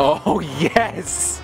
Oh, yes!